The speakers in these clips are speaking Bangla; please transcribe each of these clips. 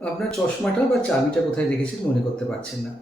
আপনার চশমাটা বা চাবিটা কোথায় রেখেছেন মনে করতে পারছেন না।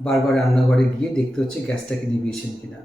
বারবার রান্নাঘরে গিয়ে দেখতে হচ্ছে গ্যাসটাকে নিভিয়েছেন কিনা।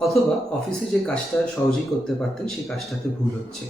অথবা অফিসে যে কাজটা সহজেই করতে পারতেন সেই কাজটাতে ভুল হচ্ছে।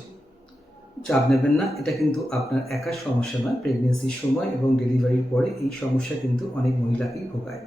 চাপ নেবেন না, এটা কিন্তু আপনার একার সমস্যা নয়। প্রেগনেন্সির সময় এবং ডেলিভারির পরে এই সমস্যা কিন্তু অনেক মহিলাকেই ভোগায়।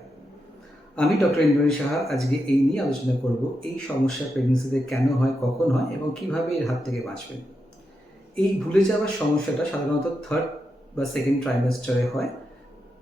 আমি ডক্টর ইন্দ্রনী সাহা আজকে এই নিয়ে আলোচনা করব, এই সমস্যা প্রেগনেন্সিতে কেন হয়, কখন হয় এবং কীভাবে এর হাত থেকে বাঁচবেন। এই ভুলে যাওয়ার সমস্যাটা সাধারণত থার্ড বা সেকেন্ড ট্রাইমেস্টারে হয়,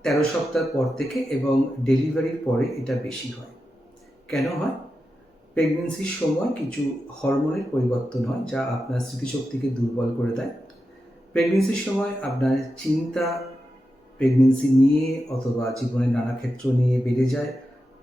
তেরো সপ্তাহ পর থেকে এবং ডেলিভারির পরে এটা বেশি হয়। কেন হয়? প্রেগনেন্সির সময় কিছু হরমোনের পরিবর্তন হয় যা আপনার স্মৃতিশক্তিকে দুর্বল করে দেয়। প্রেগনেন্সির সময় আপনার চিন্তা প্রেগনেন্সি নিয়ে অথবা জীবনের নানা ক্ষেত্র নিয়ে বেড়ে যায়।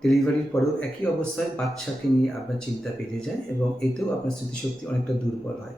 ডেলিভারির পরেও একই অবস্থায় বাচ্চাকে নিয়ে আপনার চিন্তা বেড়ে যায় এবং এতেও আপনার স্মৃতিশক্তি অনেকটা দুর্বল হয়।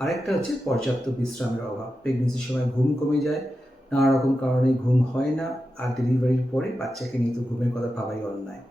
আরেকটা হচ্ছে পর্যাপ্ত বিশ্রামের অভাব। প্রেগনেন্সির সময় ঘুম কমে যায় নানা রকম কারণে ঘুম হয় না, আর ডেলিভারির পরে বাচ্চাকে নিয়ে তো ঘুমের কথা ভাবাই অন্যায়।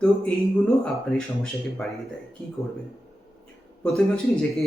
তো এইগুলো আপনার এই সমস্যাকে বাড়িয়ে দেয়। কি করবেন? প্রথমে হচ্ছে নিজেকে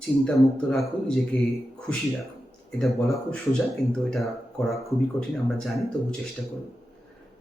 চিন্তামুক্ত রাখুন, নিজেকে খুশি রাখুন। এটা বলা খুব সোজা, কিন্তু এটা করা খুবই কঠিন, আমরা জানি, তবু চেষ্টা করুন।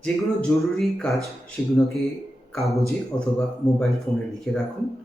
যেগুলো জরুরি কাজ, সেগুলোকে কাগজে অথবা মোবাইল ফোনে লিখে রাখুন।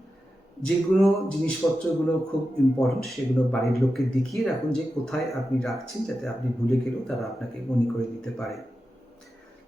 যেগুলো জিনিসপত্রগুলো খুব ইম্পর্ট্যান্ট সেগুলো বাড়ির লোককে দেখিয়ে রাখুন যে কোথায় আপনি রাখছেন যাতে আপনি ভুলে গেলেও তারা আপনাকে মনে করে দিতে পারে।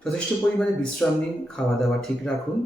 যথেষ্ট পরিমাণে বিশ্রাম নিন খাওয়া দাওয়া ঠিক রাখুন।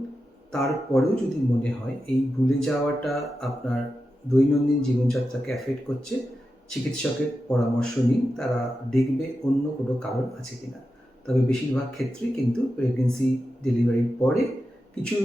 তারপরেও যদি মনে হয় এই ভুলে যাওয়াটা আপনার দৈনন্দিন জীবনযাত্রাকে অ্যাফেক্ট করছে, চিকিৎসকের পরামর্শ নিন, তারা দেখবে অন্য কোনো কারণ আছে কি না তবে বেশিরভাগ ক্ষেত্রেই কিন্তু প্রেগনেন্সি ডেলিভারির পরে কিছু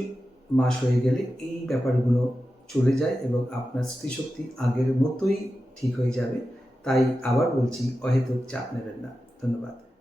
মাস হয়ে গেলে এই ব্যাপারগুলো চলে যায় এবং আপনার স্মৃতিশক্তি আগের মতোই ঠিক হয়ে যাবে। তাই আবার বলছি, অহেতুক চাপ নেবেন না। ধন্যবাদ।